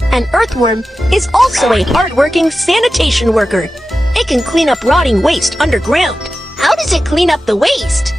An earthworm is also a hardworking sanitation worker. It can clean up rotting waste underground. How does it clean up the waste?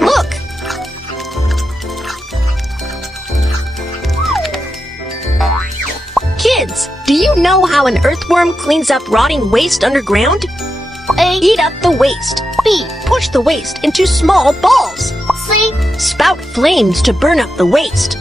Look! Kids, do you know how an earthworm cleans up rotting waste underground? A. Eat up the waste. B. Push the waste into small balls. C. Spout flames to burn up the waste.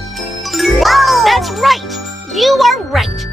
That's right! You are right!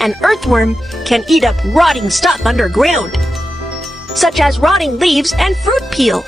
An earthworm can eat up rotting stuff underground, such as rotting leaves and fruit peel.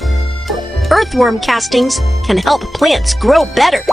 Earthworm castings can help plants grow better.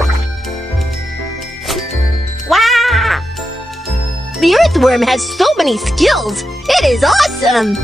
Wow! The earthworm has so many skills. It is awesome!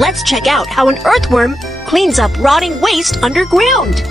Let's check out how an earthworm cleans up rotting waste underground.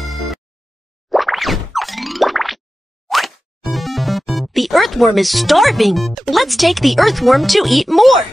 The earthworm is starving. Let's take the earthworm to eat more.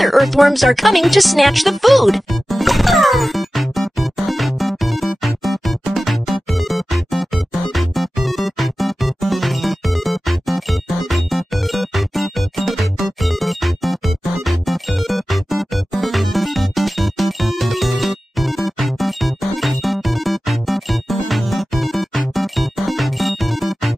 Other earthworms are coming to snatch the food.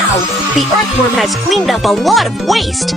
Wow! The earthworm has cleaned up a lot of waste.